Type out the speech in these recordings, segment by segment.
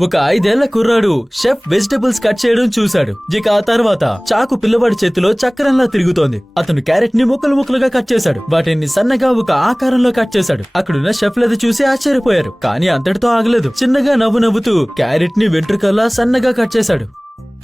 ఒక ఐదేళ్ళ కుర్రాడు షెఫ్ వెజిటబుల్స్ కట్ చేయడం చూశాడు. ఇక ఆ తర్వాత చాకు పిల్లవాడి చేతిలో చక్రంలా తిరుగుతోంది. అతను క్యారెట్ని ముక్కలు ముక్కలుగా కట్ చేశాడు. వాటిని సన్నగా ఒక ఆకారంలో కట్ చేశాడు. అక్కడున్న షెఫ్ లది చూసి ఆశ్చర్యపోయారు. కానీ అంతటితో ఆగలేదు. చిన్నగా నవ్వు నవ్వుతూ క్యారెట్ని వెంట్రుకల్లా సన్నగా కట్ చేశాడు.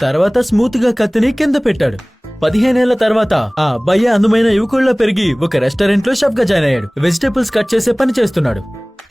తర్వాత స్మూత్గా కత్తిని కింద పెట్టాడు. పదిహేనేళ్ళ తర్వాత ఆ అబ్బాయి అందమైన యువకుల్లో పెరిగి ఒక రెస్టారెంట్లో షెఫ్గా జాయిన్ అయ్యాడు. వెజిటబుల్స్ కట్ చేసే పని చేస్తున్నాడు.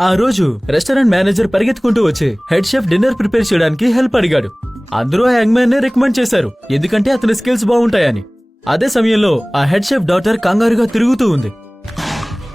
ఆ రోజు రెస్టారెంట్ మేనేజర్ పరిగెత్తుకుంటూ వచ్చి హెడ్ షెఫ్ డిన్నర్ ప్రిపేర్ చేయడానికి హెల్ప్ అడిగాడు. అందరూ ఆ యంగ్ మ్యాన్ని రికమెండ్ చేశారు. ఎందుకంటే అతని స్కిల్స్ బాగుంటాయని. అదే సమయంలో ఆ హెడ్ షెఫ్ డాటర్ కంగారుగా తిరుగుతూ ఉంది.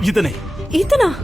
ఇతనే. ఇతనా?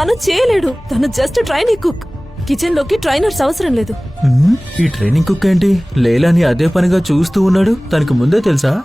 తను చేయలేడు. తను జస్ట్ ట్రైనింగ్ కుక్. కిచెన్లోకి ట్రైనర్స్ అవసరం లేదు. "హ్మ్, ఈ ట్రైనింగ్ కుక్ ఏంటి? లేలాని అదే పనిగా చూస్తూ ఉన్నాడు. తనకు ముందే తెలుసా?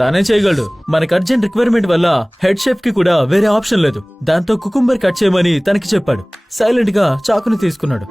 తానే చేయగలడు. మనకు అర్జెంట్ రిక్వైర్మెంట్ వల్ల హెడ్ షెఫ్కి కూడా వేరే ఆప్షన్ లేదు. దాంతో కుకుంబర్ కట్ చేయమని తనకి చెప్పాడు. సైలెంట్గా చాకుని తీసుకున్నాడు.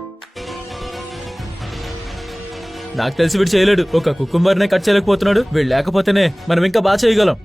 నాకు తెలిసి వీడు చేయలేడు. ఒక కుకుంబర్ నే కట్ చేయలేకపోతున్నాడు. వీడు లేకపోతేనే మనం ఇంకా బాగా చేయగలం.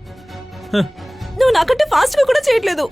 నువ్వు నాకంటే ఫాస్ట్గా కూడా చేయట్లేదు.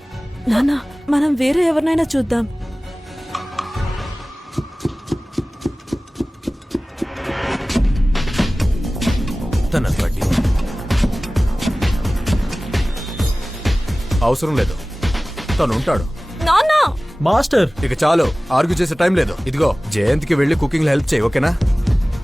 నాన్న మనం వేరే ఎవరినైనా చూద్దాం. అవసరం లేదు. తను ఉంటాడు నాన్న! మాస్టర్! ఇక చాలు. ఆర్గ్యూ చేసే టైం లేదు. ఇదిగో జయంత్కి వెళ్ళి కుకింగ్లో హెల్ప్ చేయి ఓకేనా?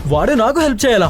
వాడు నాకు హెల్ప్ చేయాలా?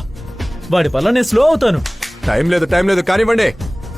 వాడి వల్ల నేను స్లో అవుతాను. టైం లేదు టైం లేదు. కానివ్వండి.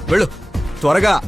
వెళ్ళు. త్వరగా.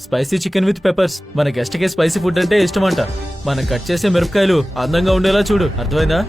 Spicy chicken with peppers. మన గెస్ట్కి స్పైసీ ఫుడ్ అంటే ఇష్టం అంట మనం కట్ చేసే మిరపకాయలు అందంగా ఉండేలా చూడు. అర్థమైందా?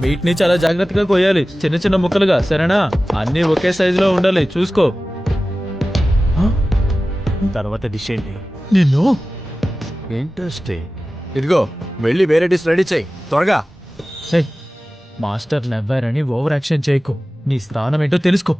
మీట్ని చాలా జాగ్రత్తగా కోయాలి చిన్న చిన్న ముక్కలుగా సరేనా? అన్నీ ఒకే సైజులో ఉండాలి. చూసుకో. తర్వాత డిష్ ఏంటి నిన్ను? ఇంట్రెస్టే ఇదిగో వెళ్ళి వేరే డిష్ రెడీ చేయి. త్వరగా. మాస్టర్ నవ్వారని ఓవర్ యాక్షన్ చేయకు. నీ స్థానం ఏంటో తెలుసుకో.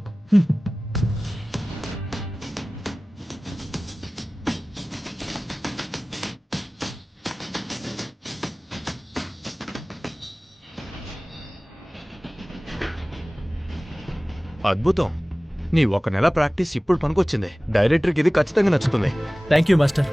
అద్భుతం. నీ ఒక నెల ప్రాక్టీస్ ఇప్పుడు పనికొచ్చింది. డైరెక్టర్కి ఇది ఖచ్చితంగా నచ్చుతుంది. థ్యాంక్ యూ మాస్టర్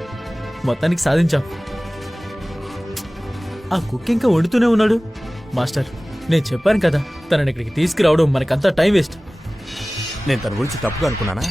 మొత్తానికి సాధించాం. ఆ కుక్ ఇంకా వండుతూనే ఉన్నాడు. మాస్టర్ నేను చెప్పాను కదా తనని ఇక్కడికి తీసుకురావడం మనకంతా టైం వేస్ట్. నేను తన గురించి తప్పుగా అనుకున్నానా?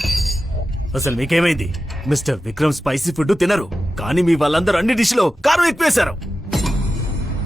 అసలు మీకేమైంది? మిస్టర్ విక్రమ్ స్పైసీ ఫుడ్ తినరు కానీ మీ వాళ్ళందరూ అన్ని డిష్లో కారం ఎక్కువేశారు.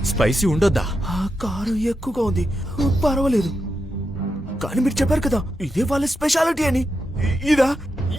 స్పైసీ ఉండొద్దా? ఆ కారం ఎక్కువగా ఉంది. పర్వాలేదు. కానీ మీరు చెప్పారు కదా ఇదే వాళ్ళ స్పెషాలిటీ అని. ఇదా?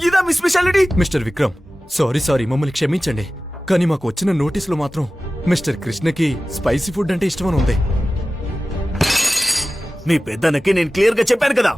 ఇదా మీ speciality mister Vikram sorry sorry మమ్మల్ని క్షమించండి. కానీ మాకు వచ్చిన నోటీసులో మాత్రం మిస్టర్ కృష్ణకి స్పైసీ ఫుడ్ అంటే ఇష్టమని ఉంది. మీ పెద్దన్నకి నేను క్లియర్గా చెప్పాను కదా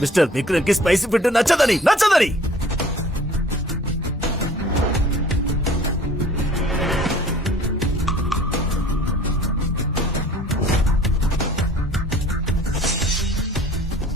మిస్టర్ విక్రమ్కి స్పైసీ ఫుడ్ నచ్చదని నచ్చదని.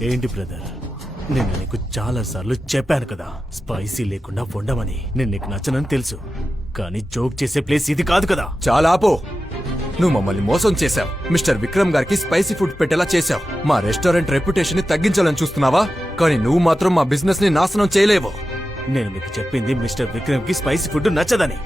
ఏంటి బ్రదర్? నేను నీకు చాలా సార్లు చెప్పాను కదా స్పైసీ లేకుండా వండమని. నేను నీకు నచ్చనని తెలుసు. కానీ జోక్ చేసే ప్లేస్ ఇది కాదు కదా. చాలా ఆపో. నువ్వు మమ్మల్ని మోసం చేశావు. మిస్టర్ విక్రమ్ గారికి స్పైసీ ఫుడ్ పెట్టేలా చేశావు. మా రెస్టారెంట్ రెప్యుటేషన్ని తగ్గించాలని చూస్తున్నావా? కానీ నువ్వు మాత్రం మా బిజినెస్ని నాశనం చేయలేవు. నేను మీకు చెప్పింది మిస్టర్ విక్రమ్కి స్పైసీ ఫుడ్ నచ్చదని.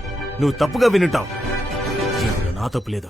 నువ్వు తప్పుగా వినుంటావు. నా తప్పు లేదు.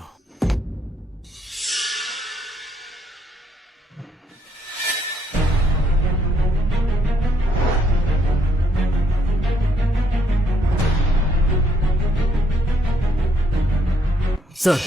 సార్.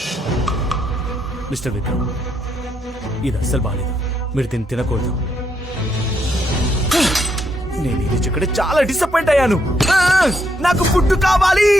మిస్టర్ విక్రమ్ ఇది అస్సలు బాగాలేదు మీరు దీన్ని తినకూడదు. నేను ఇది ఇక్కడ చాలా డిసప్పాయింట్ అయ్యాను. నాకు ఫుడ్ కావాలి.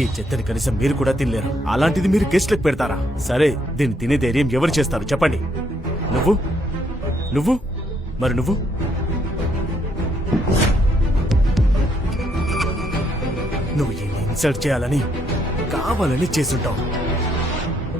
ఈ చెత్తని కనీసం మీరు కూడా తినలేరు. అలాంటిది మీరు గెస్ట్లకు పెడతారా? సరే దీన్ని తినే ధైర్యం ఎవరు చేస్తారు చెప్పండి. నువ్వు? నువ్వు? మరి నువ్వు? నువ్వు ఈయన్ని ఇన్సల్ట్ చేయాలని కావాలని చేసుంటావు.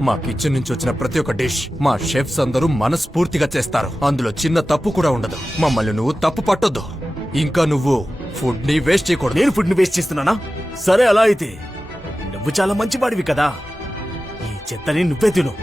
మా కిచెన్ నుంచి వచ్చిన ప్రతి ఒక్క డిష్ మా షెఫ్స్ అందరూ మనస్ఫూర్తిగా చేస్తారు. అందులో చిన్న తప్పు కూడా ఉండదు. మమ్మల్ని నువ్వు తప్పు పట్టొద్దు. ఇంకా నువ్వు ఫుడ్ని వేస్ట్ చేయకూడదు. నేను ఫుడ్ని వేస్ట్ చేస్తున్నానా? సరే అలా అయితే నువ్వు చాలా మంచివాడివి కదా. ఈ చెత్తని నువ్వే తిను.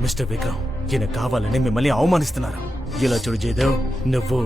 మిస్టర్ విక్రమ్ ఈయన కావాలని మిమ్మల్ని అవమానిస్తున్నారు. ఇలా చూడు జయదేవ్ నువ్వు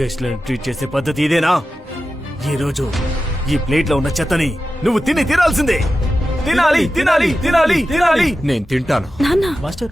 గెస్ట్లను ట్రీట్ చేసే పద్ధతి ఇదేనా? ఈ రోజు ఈ ప్లేట్లో ఉన్న చెత్తని నువ్వు తిని తీరాల్సిందే. తినాలి తినాలి తినాలి తినాలి నేను తింటాను. నాన్న. మాస్టర్.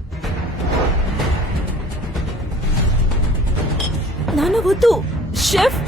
నాన్న వద్దు. షెఫ్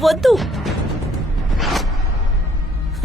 వద్దు.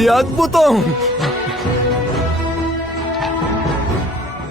ఇది అద్భుతం.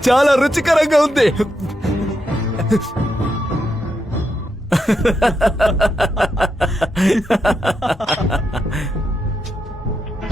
చాలా రుచికరంగా ఉంది.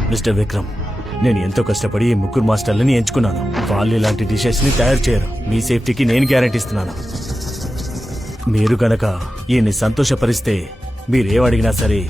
మిస్టర్ విక్రమ్ నేను ఎంతో కష్టపడి ఈ ముగ్గురు మాస్టర్లని ఎంచుకున్నాను. వాళ్ళు ఇలాంటి డిషెస్ని తయారు చేయరు. మీ సేఫ్టీకి నేను గ్యారంటీ ఇస్తున్నాను. మీరు గనక ఈయన్ని సంతోషపరిస్తే మీరేం అడిగినా సరే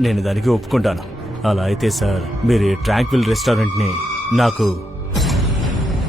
నేను దానికి ఒప్పుకుంటాను. అలా అయితే సార్ మీరు ఈ ట్రాంక్విల్ రెస్టారెంట్ని నాకు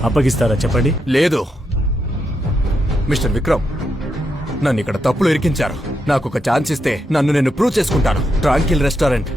అప్పగిస్తారా చెప్పండి? లేదు. మిస్టర్ విక్రమ్ నన్ను ఇక్కడ తప్పులు ఇరికించారు. నాకు ఒక ఛాన్స్ ఇస్తే నన్ను నేను ప్రూవ్ చేసుకుంటాను. ట్రాంకిల్ రెస్టారెంట్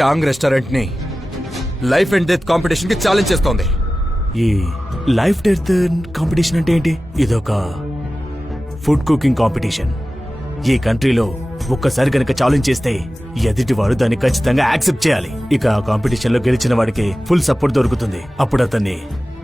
చాంగ్ రెస్టారెంట్ని లైఫ్ అండ్ డెత్ కాంపిటీషన్కి ఛాలెంజ్ చేస్తోంది. ఈ లైఫ్ డెత్ కాంపిటీషన్ అంటే ఏంటి? ఇదొక ఫుడ్ కుకింగ్ కాంపిటీషన్. ఈ కంట్రీలో ఒక్కసారి కనుక ఛాలెంజ్ చేస్తే ఎదుటివాడు దాన్ని ఖచ్చితంగా యాక్సెప్ట్ చేయాలి. ఇక ఆ కాంపిటీషన్లో గెలిచిన వాడికి ఫుల్ సపోర్ట్ దొరుకుతుంది. అప్పుడు అతన్ని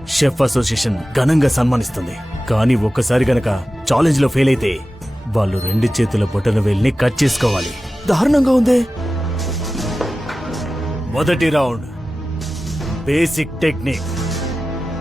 షెఫ్ అసోసియేషన్ ఘనంగా సన్మానిస్తుంది. కానీ ఒక్కసారి గనక ఛాలెంజ్లో ఫెయిల్ అయితే వాళ్ళు రెండు చేతుల బొటన వేలిని కట్ చేసుకోవాలి. దారుణంగా ఉంది. మొదటి రౌండ్. బేసిక్ టెక్నిక్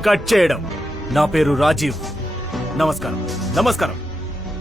కట్ చేయడం. నా పేరు రాజీవ్. నమస్కారం. నమస్కారం.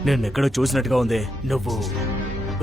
నేను ఎక్కడో చూసినట్టుగా ఉంది. నువ్వు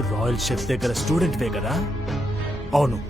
రాయల్ షెఫ్ దగ్గర స్టూడెంట్ వే కదా? అవును.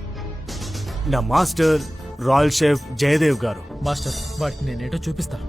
నా మాస్టర్ రాయల్ షెఫ్ జయదేవ్ గారు. మాస్టర్ వాటికి నేనేటో చూపిస్తా.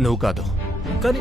నువ్వు కాదు. కానీ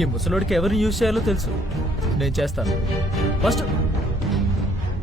ఈ ముసలోడికి ఎవరిని యూజ్ చేయాలో తెలుసు. నేను చేస్తాను. మాస్టర్!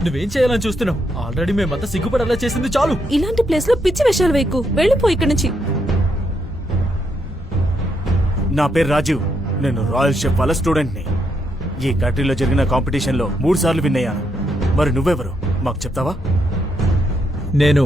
నువ్వేం చేయాలని చూస్తున్నావు? ఆల్రెడీ మేమంతా సిగ్గుపడేలా చేసింది చాలు. ఇలాంటి ప్లేస్లో పిచ్చి విషయాలు వేయకు. వెళ్ళిపో ఇక్కడి నుంచి. నా పేరు రాజీవ్. నేను రాయల్ షెఫ్ వాళ్ళ స్టూడెంట్ని ఈ కంట్రీలో జరిగిన కాంపిటీషన్లో మూడు సార్లు విన్ అయ్యాను. మరి నువ్వెవరు? మాకు చెప్తావా? నేను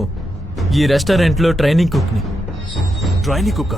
ఈ రెస్టారెంట్లో ట్రైనింగ్ కుక్ని. ట్రైనింగ్ కుక్క?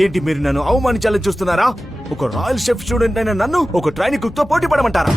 ఏంటి మీరు నన్ను అవమానించాలని చూస్తున్నారా? ఒక రాయల్ షెఫ్ స్టూడెంట్ అయిన నన్ను ఒక ట్రైనింగ్ కుక్తో పోటీ పడమంటారా?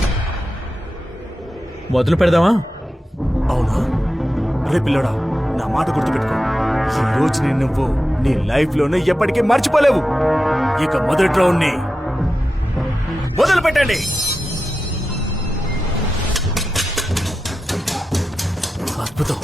మొదలు పెడదామా? అవునా? రే పిల్లోడా నా మాట గుర్తుపెట్టుకో. ఈ రోజు నేను నువ్వు నీ లైఫ్లోనే ఎప్పటికీ మర్చిపోలేవు. ఇక మొదటి రౌండ్ని మొదలు పెట్టండి అద్భుతం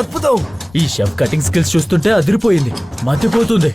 అద్భుతం. ఈ షెఫ్ కటింగ్ స్కిల్స్ చూస్తుంటే అదిరిపోయింది మతిపోతుంది.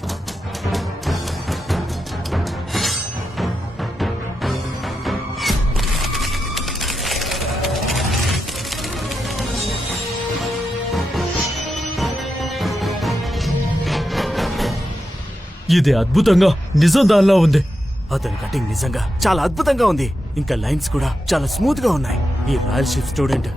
ఇది అద్భుతంగా నిజం దానిలా ఉంది. అతని కటింగ్ నిజంగా చాలా అద్భుతంగా ఉంది. ఇంకా లైన్స్ కూడా చాలా స్మూత్గా ఉన్నాయి. ఈ రాయల్ షిప్ స్టూడెంట్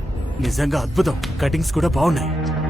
నిజంగా అద్భుతం. కటింగ్స్ కూడా బాగున్నాయి.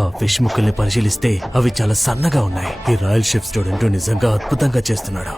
ఆ ఫిష్ ముక్కల్ని పరిశీలిస్తే అవి చాలా సన్నగా ఉన్నాయి. ఈ రాయల్ షెఫ్ స్టూడెంట్ నిజంగా అద్భుతంగా చేస్తున్నాడు.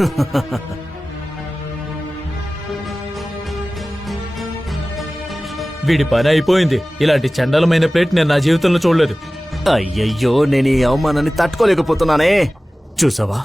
వీడి పని అయిపోయింది. ఇలాంటి చండలమైన ప్లేట్ నేను నా జీవితంలో చూడలేదు. అయ్యయ్యో నేను ఈ అవమానాన్ని తట్టుకోలేకపోతున్నానే. చూసావా?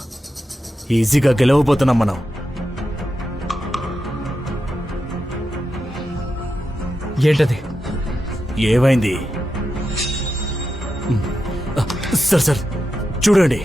ఈజీగా గెలవబోతున్నాం మనం. ఏంటది? ఏమైంది? సార్ సార్ చూడండి.